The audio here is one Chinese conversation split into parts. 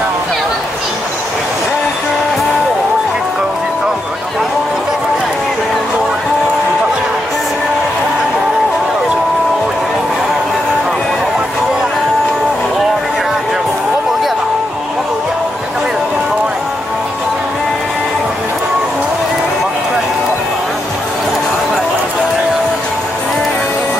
好。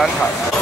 安排。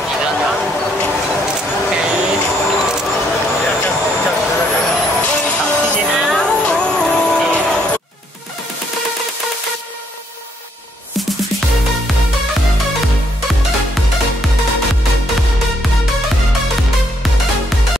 你等等。